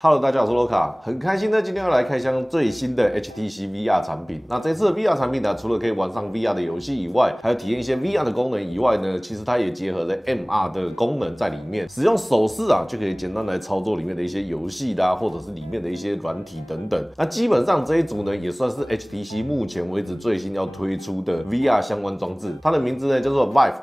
Hello，大家好，我是洛卡，很开心呢，今天要来开箱最新的 HTC VR 产品。那这次的 VR 产品呢，除了可以玩上 VR 的游戏以外，还有体验一些 VR 的功能以外呢，其实它也结合了 MR 的功能在里面，使用手势啊，就可以简单来操作里面的一些游戏啦，或者是里面的一些软体等等。那基本上这一组呢，也算是 HTC 目前为止最新要推出的 VR 相关装置，它的名字呢叫做 Vive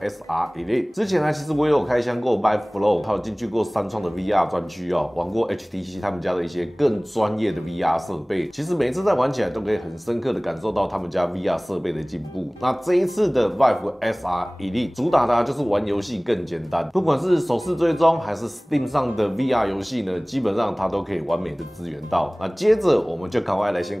SR Elite。之前呢，其实我也有开箱过 Vive Flow，还有进去过三创的 VR 专区哦，玩过 HTC。他们家的一些更专业的 VR 设备，其实每次在玩起来都可以很深刻的感受到他们家 VR 设备的进步。那这一次的 Vive SR Elite 主打的就是玩游戏更简单，不管是手势追踪还是 Steam 上的 VR 游戏呢，基本上它都可以完美的支援到。那接着我们就赶快来先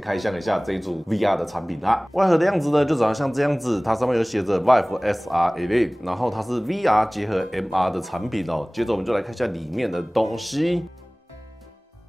开箱一下这一组 VR 的产品啦。外盒的样子呢，就长得像这样子，它上面有写着 Vive SR Elite，然后它是 VR 结合 MR 的产品哦。接着我们就来看一下里面的东西。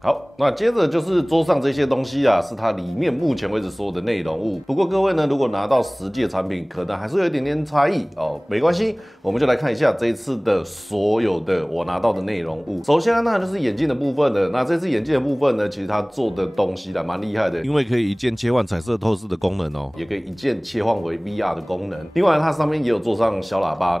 好，那接着就是桌上这些东西啊，是它里面目前为止所有的内容物。不过各位呢，如果拿到实际的产品，可能还是有一点点差异哦。没关系，我们就来看一下这一次的所有的我拿到的内容物。首先呢，就是眼镜的部分的。那这次眼镜的部分呢，其实它做的东西呢蛮厉害的，因为可以一键切换彩色透视的功能哦，也可以一键切换为 VR 的功能。另外，它上面也有做上小喇叭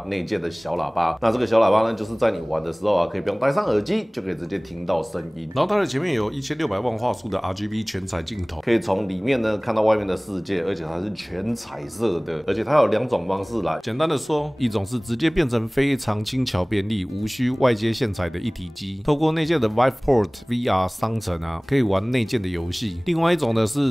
内建的小喇叭。那这个小喇叭呢，就是在你玩的时候啊，可以不用戴上耳机，就可以直接听到声音。然后它的前面有一千六百万画素的 RGB 全彩镜头，可以从里面呢看到外面的世界，而且它是全彩色的，而且它有两种方式来。简单的说，一种是直接变成非常轻巧便利、无需外接线材的一体机，透过内建的 Viveport VR 商城啊，可以玩内建的游戏。另外一种呢是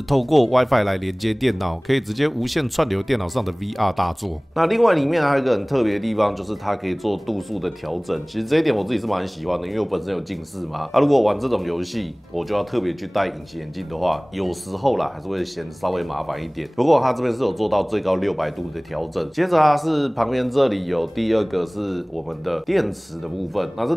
透过 WiFi 来连接电脑，可以直接无线串流电脑上的 VR 大作。那另外里面还有一个很特别的地方，就是它可以做度数的调整。其实这一点我自己是蛮喜欢的，因为我本身有近视嘛。啊如果玩这种游戏，我就要特别去戴隐形眼镜的话，有时候啦还是会嫌稍微麻烦一点。不过它这边是有做到最高六百度的调整。接着啊是旁边这里有第二个是我们的电池的部分。那这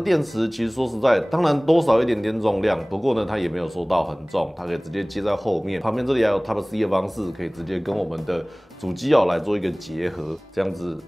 电池其实说实在，当然多少一点点重量，不过呢它也没有说到很重，它可以直接接在后面。旁边这里还有 Type C 的方式，可以直接跟我们的主机哦来做一个结合，这样子。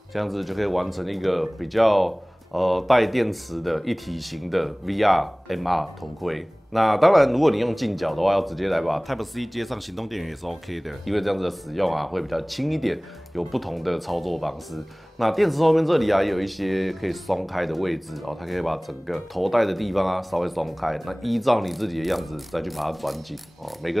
这样子就可以完成一个比较呃带电池的一体型的 VR MR 头盔。那当然，如果你用近角的话，要直接来把 Type C 接上行动电源也是 OK 的，因为这样子的使用啊会比较轻一点，有不同的操作方式。那电池后面这里啊，有一些可以松开的位置哦，它可以把整个头戴的地方啊稍微松开。那依照你自己的样子再去把它转紧哦。每个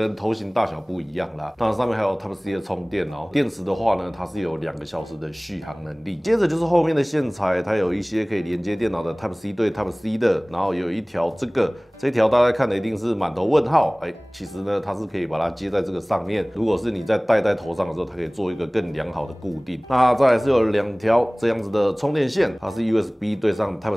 人头型大小不一样啦。那上面还有 Type C 的充电哦。电池的话呢，它是有两个小时的续航能力。接着就是后面的线材，它有一些可以连接电脑的 Type C 对 Type C 的，然后有一条这个这条大家看的一定是满头问号，哎，其实呢它是可以把它接在这个上面。如果是你在戴在头上的时候，它可以做一个更良好的固定。那再来是有两条。这样子的充电线，它是 USB 对上 Type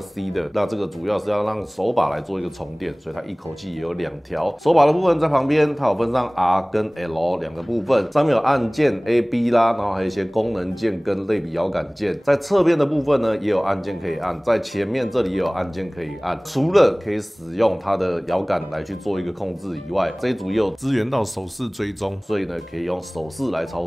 C 的。那这个主要是要让手把来做一个充电，所以它一口气也有两条。手把的部分在旁边，它有分上 R 跟 L 两个部分，上面有按键 A、B 啦，然后还有一些功能键跟类比摇杆键。在侧边的部分呢，也有按键可以按，在前面这里也有按键可以按。除了可以使用它的摇杆来去做一个控制以外，这一组也有支援到手势追踪，所以呢可以用手势来操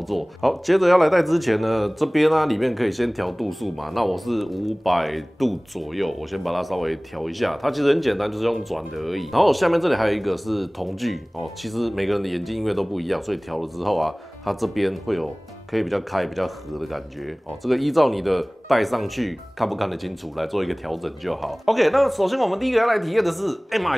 作。好，接着要来戴之前呢，这边呢里面可以先调度。数嘛，那我是五百度左右，我先把它稍微调一下。它其实很简单，就是用转的而已。然后下面这里还有一个是瞳距哦，其实每个人的眼睛因为都不一样，所以调了之后啊，它这边会有可以比较开、比较合的感觉哦。这个依照你的戴上去看不看得清楚来做一个调整就好。OK，那首先我们第一个要来体验的是 MR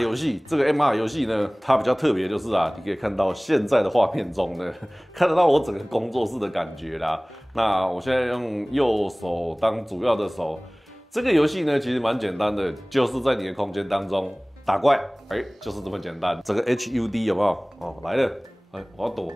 游戏。这个 MR 游戏呢，它比较特别就是啊，你可以看到现在的画面中呢，看得到我整个工作室的感觉啦。那我现在用右手当主要的手，这个游戏呢其实蛮简单的，就是在你的空间当中打怪，哎，就是这么简单。整个 HUD 有没有？哦，来了，哎，我要躲，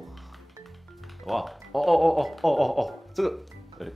好不好？哦哦哦哦哦哦哦，这个，哎，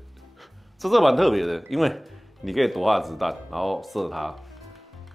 这这蛮特别的，因为你可以躲下子弹，然后射它，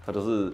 它就是，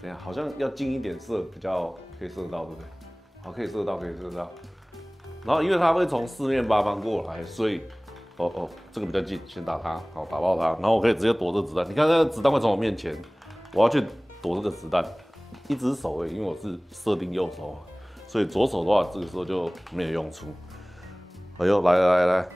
等下好像要近一点射比较可以射得到，对不对？好，可以射得到，可以射得到。然后因为它会从四面八方过来，所以，哦哦，这个比较近，先打它，好打爆它，然后我可以直接躲这子弹。你看那个子弹会从我面前，我要去躲这个子弹，一只手哎，因为我是设定右手，所以左手的话这个时候就没有用处。哎呦，来来来，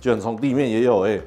居然从地面也有哎，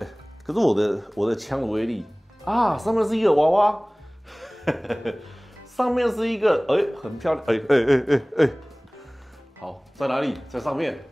哎，可是我的我的枪的威力啊，上面是一个娃娃，上面是一个哎，很漂亮，哎哎哎哎哎，好，在哪里？在上面。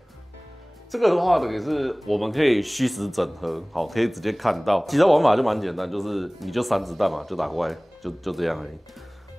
这个的话呢，也是我们可以虚实整合，好，可以直接看到。其他玩法就蛮简单，就是你就散子弹嘛，就打过来，就就这样而已。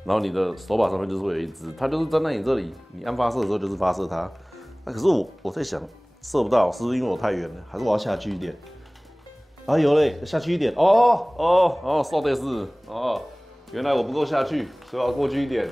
然后你的手把上面就是会有一只，它就是站在你这里，你按发射的时候就是发射它。那可是我我在想，射不到，是不是因为我太远了？还是我要下去一点？啊，有嘞，下去一点。哦哦哦，说的是哦，原来我不够下去，所以我要过去一点。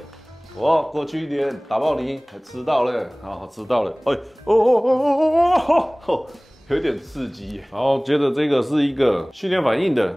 我过去一点，打爆你，还吃到了，好，吃到了。哎，哦哦哦哦哦哦，有点刺激。然后接着这个是一个训练反应的，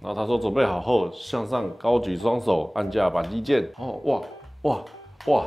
然后他说准备好后，向上高举双手，按下扳机键。哦，哇哇哇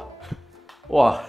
哇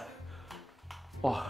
哇，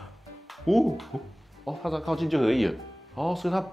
呜哦，他只要靠近就可以了。哦，所以他。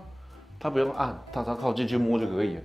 他不用按，他只要靠近去摸就可以了。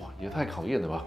哇，也太考验了吧！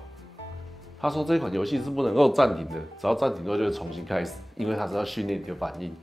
他说这款游戏是不能够暂停的，只要暂停之后就会重新开始，因为他是要训练你的反应。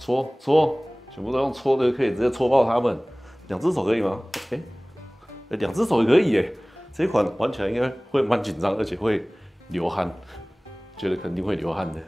搓搓，全部都用搓的，可以直接搓爆他们。两只手可以吗？哎，两只手也可以耶。这款玩起来应该会蛮紧张，而且会流汗，觉得肯定会流汗的。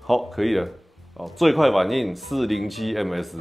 好，可以了。哦，最快反应四零七 ms。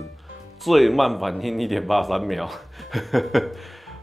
最慢反应一点八三秒，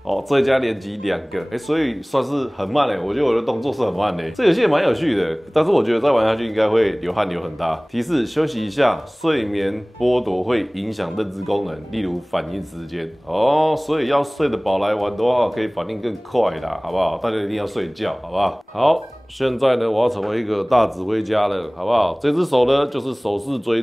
哦，最佳连击两个，哎，所以算是很慢嘞。我觉得我的动作是很慢的，这游戏也蛮有趣的，但是我觉得再玩下去应该会流汗流很大。提示：休息一下，睡眠剥夺会影响认知功能，例如反应时间。哦，所以要睡得饱来玩的话，可以反应更快啦，好不好？大家一定要睡觉，好不好？好。现在呢，我要成为一个大指挥家了，好不好？这只手呢，就是手势追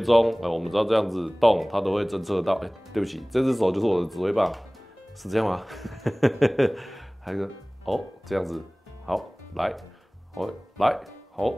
踪。哎，我们知道这样子动，它都会侦测到。哎，对不起，这只手就是我的指挥棒，是这样吗？还有个哦，这样子，好，来，好，来，好，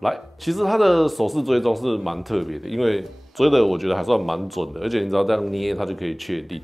来。其实它的手势追踪是蛮特别的，因为追的我觉得还算蛮准的，而且你只要这样捏，它就可以确定。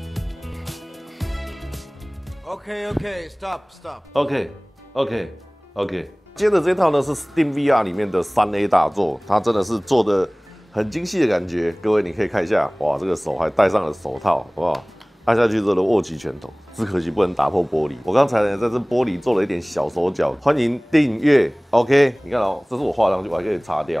OK OK Stop Stop OK OK OK，接的这套呢是 Steam VR 里面的三 A 大作，它真的是做的很精细的感觉。各位你可以看一下，哇，这个手还戴上了手套，好不好？按下去之后都握起拳头，只可惜不能打破玻璃。我刚才呢在这玻璃做了一点小手脚。欢迎订阅 OK，你看哦，这是我画上去，我还可以擦掉，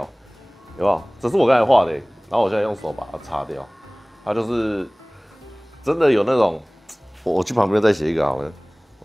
有没有？这是我刚才画的，然后我现在用手把它擦掉，它就是真的有那种。我我去旁边再写一个好了，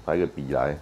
拿一个笔来，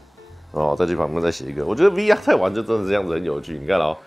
哦，再去旁边再写一个。我觉得 VR 在玩就真的是这样子很有趣。你看哦，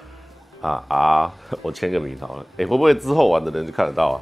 啊啊，我签个名好了。哎，会不会之后玩的人就看得到啊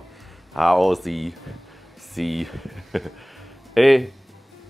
？R O C C A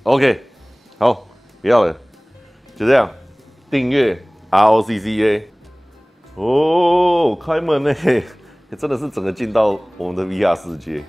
OK，好，不要了，就这样，订阅 R O C C A。哦，开门呢，真的是整个进到我们的 VR 世界。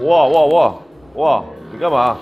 哇哇哇哇！你干嘛？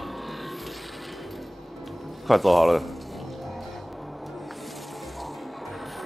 快走好了，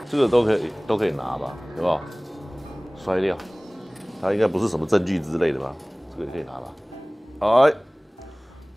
这个都可以都可以拿吧，有没有？摔掉，它应该不是什么证据之类的吧？这个也可以拿吧？哎，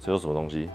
这有什么东西？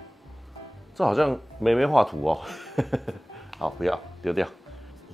这好像没没画图哦。好，不要丢掉。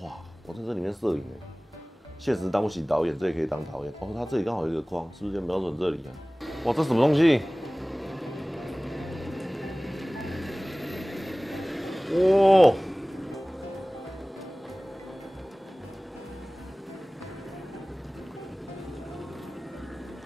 哇，我在这里面摄影哎，现实当不起导演，这也可以当导演。哦，它这里刚好有一个框，是不是就瞄准这里啊？哇，这什么东西？哦。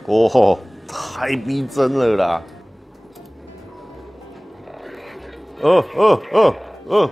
哦太逼真了啦。嗯嗯嗯嗯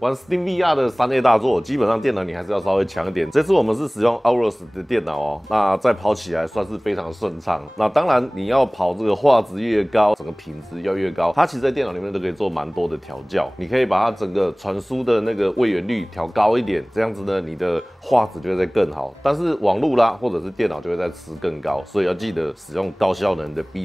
玩 Steam VR 的三 A 大作，基本上电脑你还是要稍微强一点。这次我们是使用 Aorus 的电脑哦，那在跑起来算是非常顺畅。那当然你要跑这个画质越高，整个品质要越高，它其实在电脑里面都可以做蛮多的调教。你可以把它整个传输的那个位元率调高一点，这样子呢，你的画质就会再更好。但是网络啦，或者是电脑就会再吃更高，所以要记得使用高效能的笔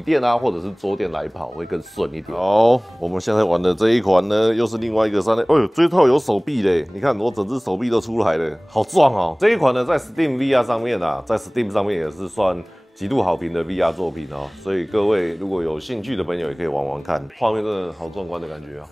电啊，或者是桌垫来跑会更顺一点。好，我们现在玩的这一款呢，又是另外一个三 A，哎呦，这有手臂嘞，你看我整只手臂都出来了，好壮哦！这一款呢，在 Steam VR 上面啊，在 Steam 上面也是算极度好评的 VR 作品哦。所以各位如果有兴趣的朋友，也可以玩玩看，画面真的好壮观的感觉啊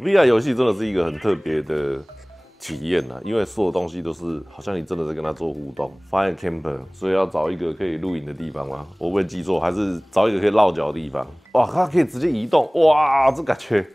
！VR 游戏真的是一个很特别的体验呐，因为所有东西都是好像你真的在跟他做互动。Fire Camper，所以要找一个可以露营的地方吗？我不会记错，还是找一个可以落脚的地方？哇，它可以直接移动，哇，这感觉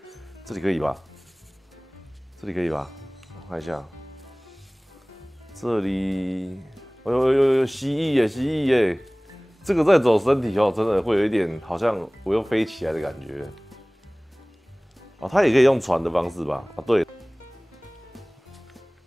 这里可以吧？这里可以吧？我看一下，这里，哎呦呦呦，蜥蜴耶，蜥蜴耶！这个在走身体哦，真的会有一点好像我又飞起来的感觉。哦，它也可以用船的方式吧？啊，对。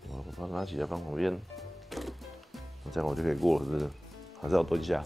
我把它拿起来放旁边，这样我就可以过了，是不是？还是要蹲下？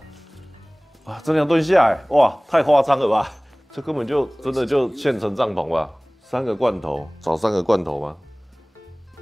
啊，真的要蹲下哎！哇，太夸张了吧？这根本就真的就现成帐篷吧？三个罐头，找三个罐头吗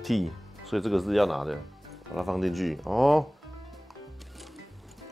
？T，所以这个是要拿的，把它放进去哦。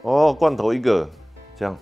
哦，罐头一个，这样，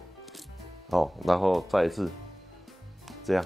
哦，然后再一次，这样，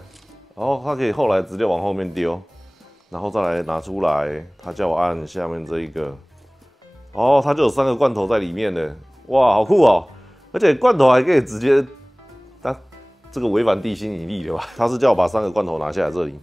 然后它可以后来直接往后面丢，然后再来拿出来，他叫我按下面这一个，哦，它就有三个罐头在里面的，哇，好酷哦！而且罐头还可以直接，它这个违反地心引力的吧？他是叫我把三个罐头拿下来这里，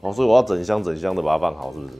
哦，所以我要整箱整箱的把它放好，是不是？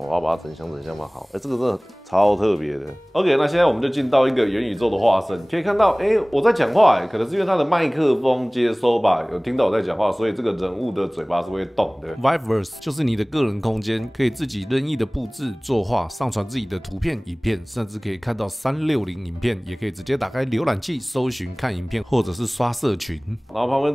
我要把它整箱整箱放好，哎，这个真的超特别的。OK，那现在我们就进到一个元宇宙的化身，可以看到，哎，我在讲话，哎，可能是因为它的麦克风接收吧，有听到我在讲话，所以这个人物的嘴巴是会动的。Viveverse 就是你的个人空间，可以自己任意的布置、作画、上传自己的图片、影片，甚至可以看到三六零影片，也可以直接打开浏览器搜寻看影片，或者是刷社群。然后旁边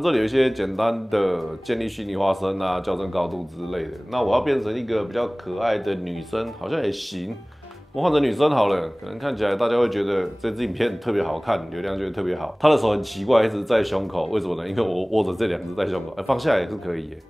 这里有一些简单的建立虚拟化身啊、校正高度之类的。那我要变成一个比较可爱的。女生好像也行，我换成女生好了，可能看起来大家会觉得这支影片特别好看，流量就会特别好。她的手很奇怪，一直在胸口，为什么呢？因为我握着这两只在胸口，哎，放下来也是可以耶，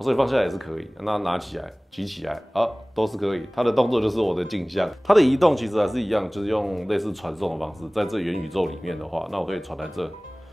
所以放下来也是可以。那拿起来、举起来啊，都是可以。她的动作就是我的镜像，她的移动其实还是一样，就是用类似传送的方式，在这元宇宙里面的话，那我可以传在这。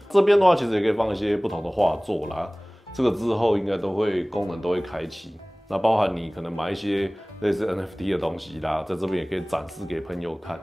这边的话，其实也可以放一些不同的画作啦。这个之后应该都会功能都会开启。那包含你可能买一些类似 NFT 的东西啦，在这边也可以展示给朋友看。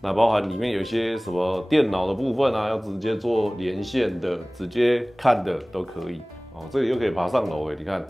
那包含里面有一些什么电脑的部分啊，要直接做连线的、直接看的都可以哦。这里又可以爬上楼诶，你看，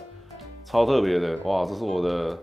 超特别的哇！这是我的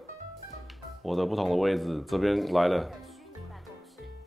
我的不同的位置，这边来了。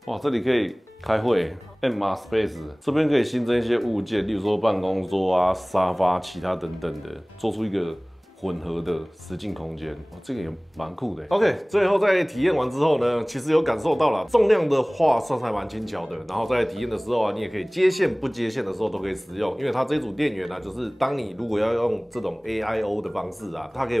哇，这里可以开会，M Space 这边可以新增一些物件，例如说办公桌啊、沙发、其他等等的，做出一个。混合的实境空间，哦，这个也蛮酷的。OK，最后在体验完之后呢，其实有感受到了重量的话，算是还蛮轻巧的。然后在体验的时候啊，你也可以接线不接线的时候都可以使用，因为它这组电源呢，就是当你如果要用这种 AIO 的方式啊，它可以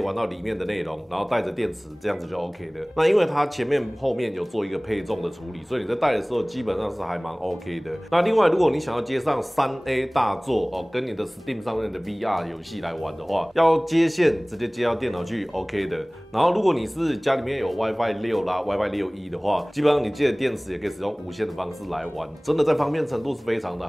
玩到里面的内容，然后带着电池这样子就 OK 的。那因为它前面后面有做一个配重的处理，所以你在带的时候基本上是还蛮 OK 的。那另外，如果你想要接上三 A 大作哦，跟你的 Steam 上面的 VR 游戏来玩的话，要接线。直接接到电脑去，OK 的。然后如果你是家里面有 WiFi 六啦、WiFi 六一的话，基本上你借的电池也可以使用无线的方式来玩，真的在方便程度是非常的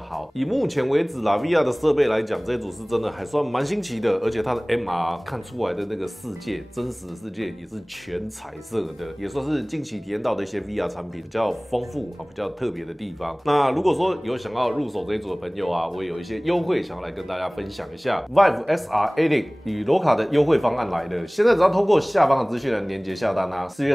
好。以目前为止啦，VR 的设备来讲，这一组是真的还算蛮新奇的，而且它的 MR 看出来的那个世界，真实的世界也是全彩色的，也算是近期体验到的一些 VR 产品比较丰富啊、比较特别的地方。那如果说有想要入手这一组的朋友啊，我有一些优惠想要来跟大家分享一下，Vive SR80 与罗卡的优惠方案来的，现在只要通过下方的资讯栏连接下单啊，四月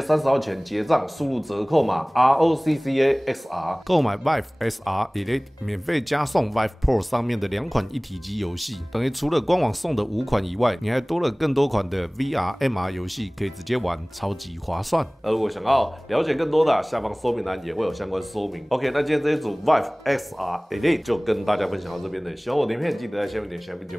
三十号前结账，输入折扣码 R O C C A X R 购买 Vive SR Elite，免费加送 Vive Pro 上面的两款一体机游戏，等于除了官网送的五款以外，你还多了更多款的 VR MR 游戏可以直接玩，超级划算。而如果想要了解更多的，下方说明栏也会有相关说明。OK，那今天这一组 Vive XR Elite 就跟大家分享到这边的，喜欢我的影片记得在下面点喜欢并且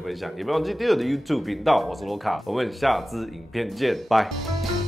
分享，也别忘记订阅我的 YouTube 频道，我是罗我们。下支影片见，拜。